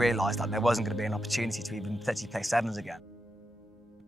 realised that there wasn't going to be an opportunity to even potentially play sevens again.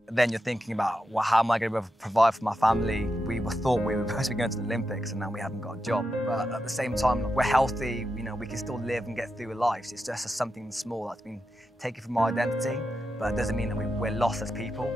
Then you're thinking about, well, how am I going to provide for my family? We were thought we were supposed to be going to the Olympics and now we haven't got a job. But at the same time, we're healthy, you know, we can still live and get through life. It's just something small that's been taken from our identity, but it doesn't mean that we, we're lost as people.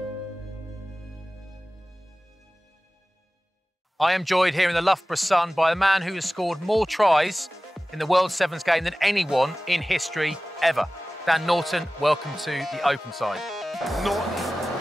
I am joined here in the Loughborough Sun by a man who has scored more tries in the World Sevens game than anyone in history ever. Dan Norton, welcome to the open side. Norton,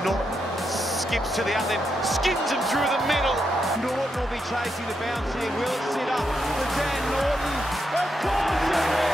Norton skips to the outlet, skins him through the middle. Norton will be chasing the bounce here. Will it sit up for Dan Norton? Of course it will!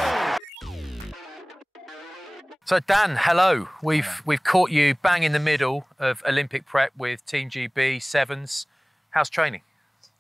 So Dan, hello. We've we've caught you bang in the middle of Olympic prep with Team GB Sevens. How's training?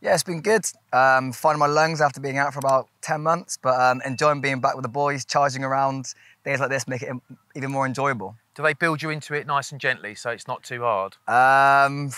Yeah, it's been good. Um, finding my lungs after being out for about 10 months, but um, enjoying being back with the boys, charging around. Days like this make it even more enjoyable. Do they build you into it nice and gently so it's not too hard? Um,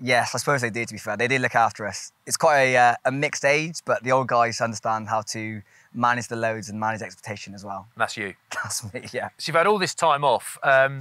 yes, I suppose they do, to be fair. They did look after us. It's quite a, uh, a mixed age, but the old guys understand how to manage the loads and manage expectation as well. And that's you? That's me, yeah. So you've had all this time off. Um,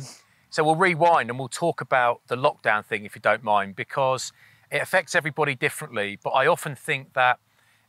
so we'll rewind and we'll talk about the lockdown thing, if you don't mind, because it affects everybody differently, but I often think that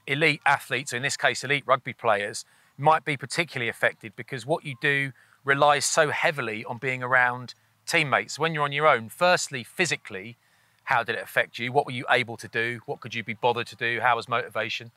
elite athletes, in this case, elite rugby players, might be particularly affected because what you do relies so heavily on being around teammates. When you're on your own, firstly, physically, how did it affect you? What were you able to do? What could you be bothered to do? How was motivation?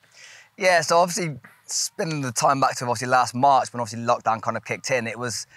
Yeah, so obviously spending the time back to obviously last March when obviously lockdown kind of kicked in, it was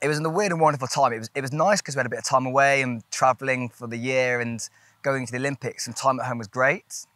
it was in a weird and wonderful time. It was it was nice because we had a bit of time away and travelling for the year and going to the Olympics and time at home was great.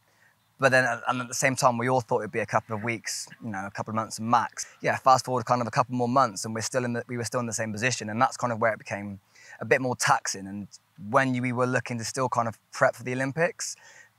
But then, and at the same time, we all thought it'd be a couple of weeks, you know, a couple of months max. Yeah, fast forward kind of a couple more months, and we're still in the, we were still in the same position, and that's kind of where it became a bit more taxing. And when we were looking to still kind of prep for the Olympics,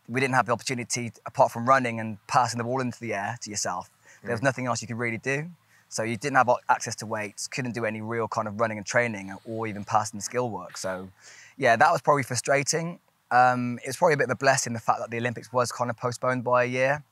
we didn't have the opportunity, apart from running and passing the ball into the air to yourself. There was mm. nothing else you could really do. So you didn't have access to weights, couldn't do any real kind of running and training, or even passing skill work. So, yeah, that was probably frustrating. Um, it's probably a bit of a blessing the fact that the Olympics was kind of postponed by a year.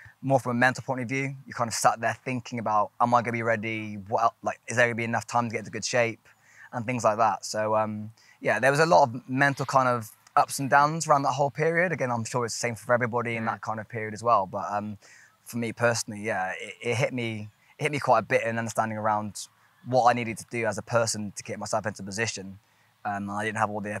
More from a mental point of view, you kind of sat there thinking about, am I going to be ready? What like is there going to be enough time to get into good shape, and things like that. So um, yeah, there was a lot of mental kind of ups and downs around that whole period. Again, I'm sure it's the same for everybody in that kind of period as well. But um, for me personally, yeah, it, it hit me it hit me quite a bit in understanding around what I needed to do as a person to get myself into position um, I didn't have all the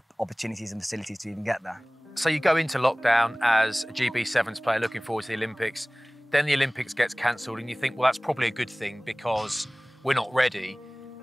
opportunities and facilities to even get there. So you go into lockdown as a GB Sevens player looking forward to the Olympics. Then the Olympics gets cancelled, and you think, well, that's probably a good thing because we're not ready.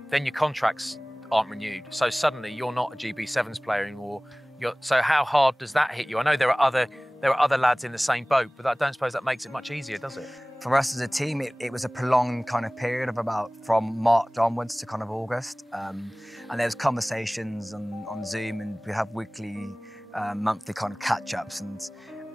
Then your contracts aren't renewed. So suddenly you're not a GB Sevens player anymore. You're, so how hard does that hit you? I know there are other there were other lads in the same boat, but I don't suppose that makes it much easier, does it? For us as a team, it, it was a prolonged kind of period of about from March onwards to kind of August. Um, and there was conversations on, on Zoom and we have weekly, uh, monthly kind of catch-ups and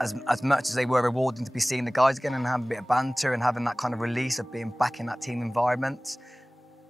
as, as much as they were rewarding to be seeing the guys again and having a bit of banter and having that kind of release of being back in that team environment,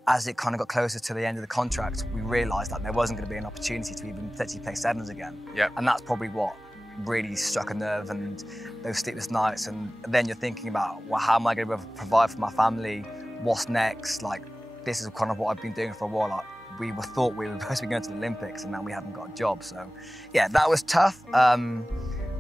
as it kind of got closer to the end of the contract, we realised that there wasn't going to be an opportunity to even potentially play sevens again. Yeah. And that's probably what really struck a nerve and those sleepless nights. And then you're thinking about, well, how am I going to provide for my family? What's next? Like, this is kind of what I've been doing for a while. Like, we were thought we were supposed to be going to the Olympics and now we haven't got a job. So yeah, that was tough. Um,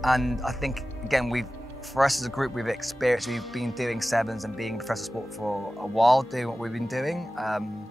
and I think, again, we've, for us as a group, we've experienced, we've been doing sevens and being professional sport for a while, doing what we've been doing. Um,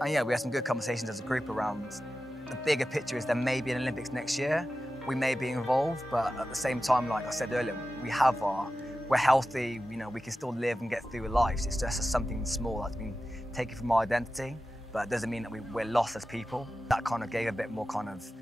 and yeah, we had some good conversations as a group around the bigger picture is there may be an Olympics next year. We may be involved, but at the same time, like I said earlier, we have our, we're healthy, you know, we can still live and get through life. It's just something small that's been taken from our identity but it doesn't mean that we, are lost as people. That kind of gave a bit more kind of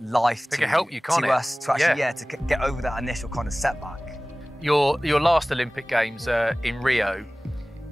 life to, help you, can't to it? us to actually yeah. yeah. to get over that initial kind of setback. Your your last Olympic Games uh, in Rio,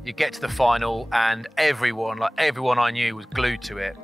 you get to the final and everyone like everyone I knew was glued to it.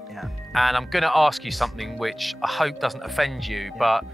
And I'm going to ask you something which I hope doesn't offend you, but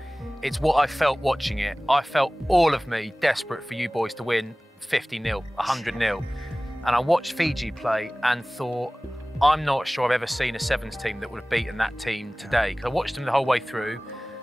it's what I felt watching it. I felt all of me desperate for you boys to win 50 0 100 0 and I watched Fiji play and thought I'm not sure I've ever seen a sevens team that would have beaten that team today. Because I watched them the whole way through,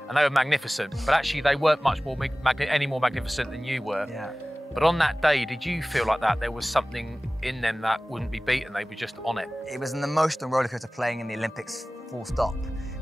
and they were magnificent. But actually, they weren't much more any more magnificent than you were. Yeah. But on that day, did you feel like that? There was something in them that wouldn't be beaten. They were just on it. It was an emotional rollercoaster playing in the Olympics full stop.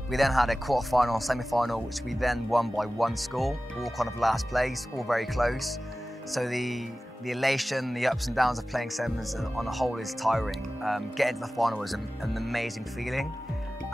We then had a quarter final, semi final, which we then won by one score, all kind of last place, all very close. So the the elation, the ups and downs of playing semis on a whole is tiring. Um, getting to the final was an, an amazing feeling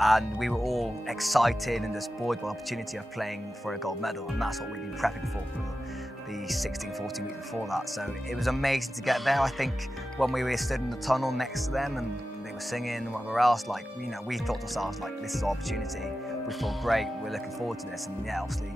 and we were all excited and just buoyed by the opportunity of playing for a gold medal and that's what we've been prepping for for the 16 14 weeks before that. So it was amazing to get there. I think when we were stood in the tunnel next to them and they were singing and whatever else like you know we thought to ourselves like this is our opportunity. We feel great. We're looking forward to this. And yeah obviously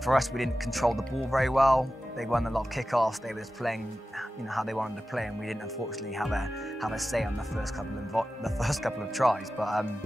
for us we didn't control the ball very well. They won a lot of kickoffs. They were just playing, you know, how they wanted to play, and we didn't unfortunately have a have a say on the first couple of the first couple of tries. But um,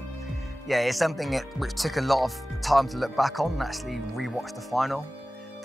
yeah, it's something that, which took a lot of time to look back on and actually rewatch the final.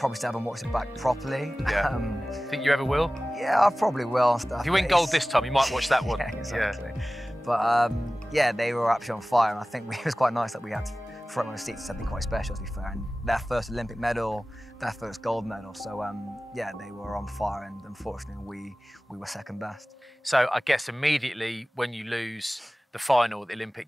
Probably still haven't watched it back properly. Yeah. Um, Think you ever will? Yeah, I probably will. Stuff. If you win gold this time, you might watch that one. yeah, exactly. Yeah. But um, yeah, they were actually on fire, and I think it was quite nice that we had front row seats to something quite special, to be fair. And their first Olympic medal, their first gold medal. So um, yeah, they were on fire, and unfortunately, we we were second best. So I guess immediately when you lose the final, the Olympic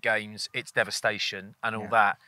Games, its devastation and all yeah. that.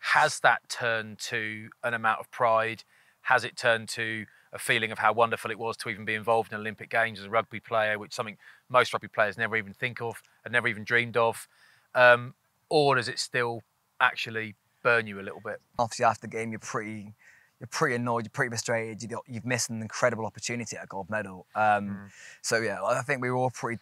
Has that turned to an amount of pride? Has it turned to a feeling of how wonderful it was to even be involved in Olympic Games as a rugby player, which is something most rugby players never even think of and never even dreamed of? Um, or does it still actually burn you a little bit? Obviously, after the game, you're pretty you're pretty annoyed, you're pretty frustrated, you've missed an incredible opportunity at a gold medal. Um, mm. So yeah, I think we were all pretty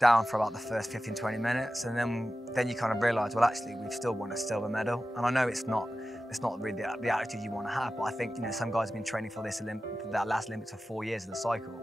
down for about the first 15, 20 minutes, and then then you kind of realise, well, actually, we've still won a silver medal. And I know it's not it's not really the, attitude you want to have, but I think you know some guys have been training for this Olymp- that last Olympics for four years of the cycle.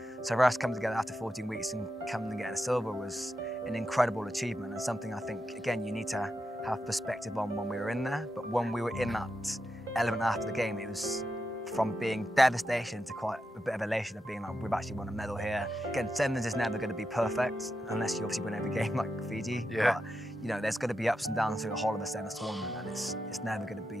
So for us coming together after 14 weeks and coming and getting a silver was an incredible achievement and something I think again you need to have perspective on when we were in there. But when we were in that element after the game, it was from being devastation to quite a bit of elation of being like, we've actually won a medal here. Again, sevens is never going to be perfect unless you obviously win every game like Fiji. Yeah. But, you know, there's going to be ups and downs through the whole of the sevens tournament, and it's it's never going to be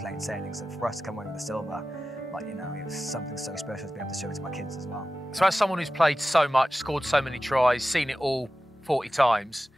plain sailing. So for us to come away with the silver, like you know, it was something so special to be able to show it to my kids as well. So as someone who's played so much, scored so many tries, seen it all 40 times,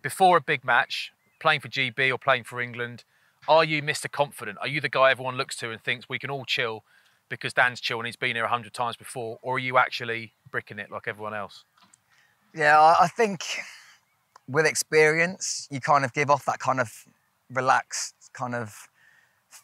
before a big match, playing for GB or playing for England, are you Mr. Confident? Are you the guy everyone looks to and thinks we can all chill because Dan's chill and he's been here a hundred times before, or are you actually bricking it like everyone else? Yeah, I think with experience, you kind of give off that kind of relaxed kind of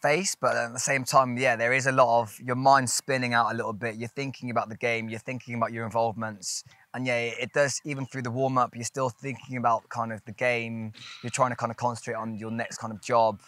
face, but at the same time, yeah, there is a lot of your mind spinning out a little bit. You're thinking about the game, you're thinking about your involvements, and yeah, it does even through the warm up. You're still thinking about kind of the game. You're trying to kind of concentrate on your next kind of job.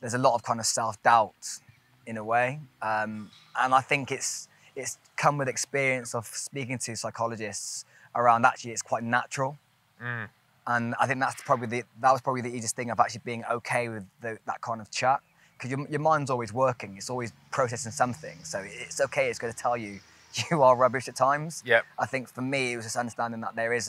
There's a lot of kind of self doubt in a way. Um, and I think it's it's come with experience of speaking to psychologists around actually it's quite natural. Mm. And I think that's probably the that was probably the easiest thing of actually being okay with the, that kind of chat because your, your mind's always working. It's always processing something. So it's okay. It's going to tell you you are rubbish at times. Yeah. I think for me it was just understanding that there is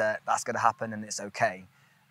a that's going to happen and it's okay.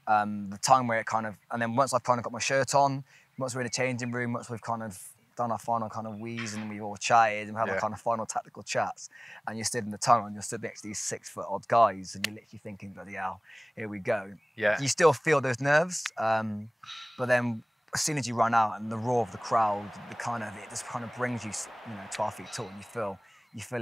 Um, the time where it kind of and then once I've kind of got my shirt on, once we're in a changing room, once we've kind of done our final kind of wheeze and we've all chatted and we have yeah. our kind of final tactical chats and you're stood in the tunnel and you're stood next to these six foot odd guys and you're literally thinking, bloody hell, here we go. Yeah. You still feel those nerves, um, but then as soon as you run out and the roar of the crowd, the kind of it just kind of brings you, you know, 12 feet tall and you feel you feel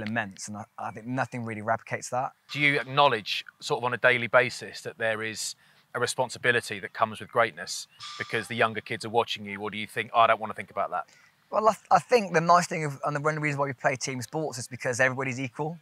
immense and I, I think nothing really replicates that. Do you acknowledge sort of on a daily basis that there is a responsibility that comes with greatness because the younger kids are watching you, or do you think, oh, I don't want to think about that? Well, I, think the nice thing of, and the one reason why we play team sports is because everybody's equal.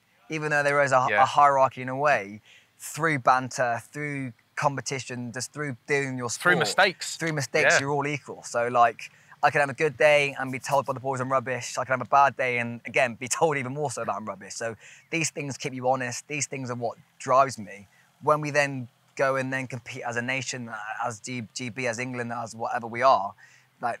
Even though there is a, yeah. a hierarchy in a way, through banter, through competition, just through doing your sport. Through mistakes. Through mistakes, yeah. you're all equal. So, like, I can have a good day and be told by the boys I'm rubbish. I can have a bad day and, again, be told even more so that I'm rubbish. So, these things keep you honest. These things are what drives me. When we then go and then compete as a nation, as GB, as England, as whatever we are, like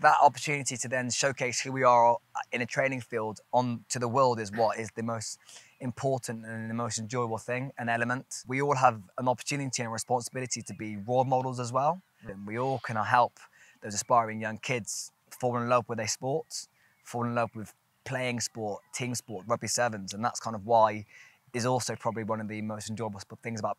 that opportunity to then showcase who we are in a training field on to the world is what is the most important and the most enjoyable thing an element. We all have an opportunity and responsibility to be role models as well. And we all can help those aspiring young kids fall in love with their sports fall in love with playing sport team sport rugby sevens. And that's kind of why is also probably one of the most enjoyable things about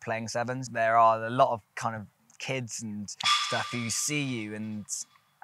playing sevens. There are a lot of kind of kids and stuff who see you and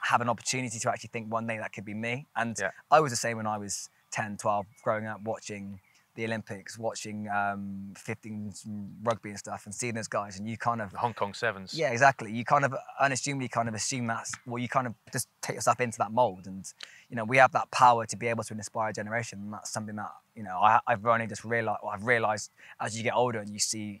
have an opportunity to actually think one day that could be me. And Yeah. I was the same when I was 10, 12, growing up watching the Olympics, watching um, 15s rugby and stuff, and seeing those guys, and you kind of The Hong Kong Sevens. yeah, exactly. You kind of unassumingly kind of assume that's well, you kind of just take yourself into that mold, and you know we have that power to be able to inspire a generation, and that's something that you know I, I've only just realized. Well, I've realized as you get older and you see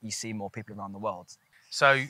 you see more people around the world. So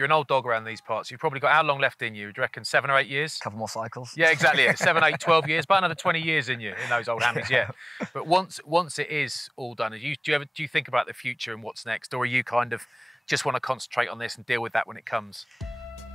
you're an old dog around these parts. You've probably got how long left in you? Do you reckon seven or eight years? A couple more cycles. Yeah, exactly. it. Seven, eight, 12 years, but another 20 years in you in those old hammies, yeah. But once once it is all done, do you, do you ever do you think about the future and what's next, or are you kind of just want to concentrate on this and deal with that when it comes?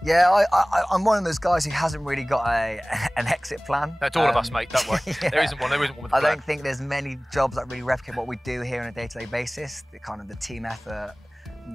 Yeah, I, I, I'm one of those guys who hasn't really got a an exit plan. That's all of us, Um, mate. Don't worry. There yeah. isn't one. There isn't one I don't think there's many jobs that really replicate what we do here on a day-to-day basis. The kind of the team effort,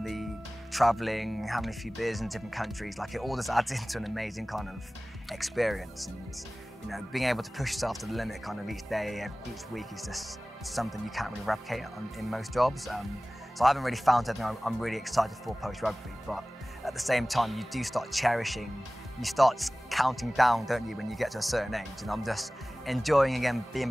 the traveling, having a few beers in different countries, like it all just adds into an amazing kind of experience. And you know, being able to push yourself to the limit, kind of each day, each week, is just something you can't really replicate on, in most jobs. Um, so I haven't really found I'm, I'm really excited for post rugby, but at the same time, you do start cherishing. You start counting down, don't you, when you get to a certain age? And I'm just enjoying again being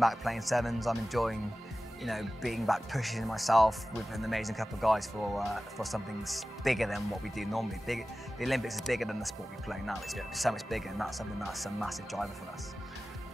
back playing sevens. I'm enjoying, you know, being back pushing myself with an amazing couple of guys for uh, for something bigger than what we do normally. Big, the Olympics is bigger than the sport we play now. It's Yeah. so much bigger, and that's something that's a massive driver for us.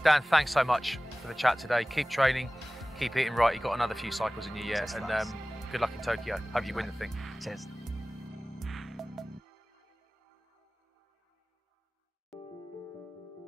Dan, thanks so much for the chat today. Keep training, keep eating right. You've got another few cycles in your year, Cheers, and um, good luck in Tokyo. Hope you win the thing. Cheers.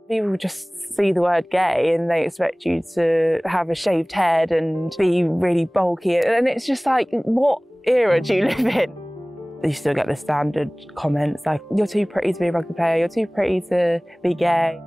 People just see the word gay and they expect you to have a shaved head and be really bulky. And it's just like, what era do you live in? You still get the standard comments like, you're too pretty to be a rugby player, you're too pretty to be gay.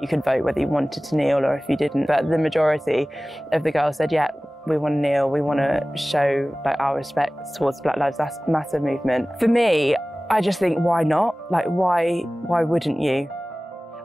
You could vote whether you wanted to kneel or if you didn't, but the majority of the girls said, yeah, we want to kneel, we want to show like our respect towards Black Lives Matter movement. For me, I just think, why not? Like, why, why wouldn't you?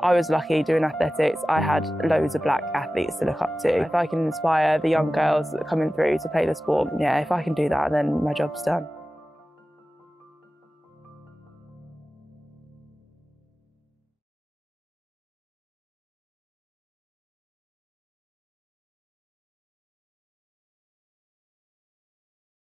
I was lucky doing athletics. I had loads of black athletes to look up to. If I can inspire the young girls that are coming through to play the sport, yeah, if I can do that, then my job's done.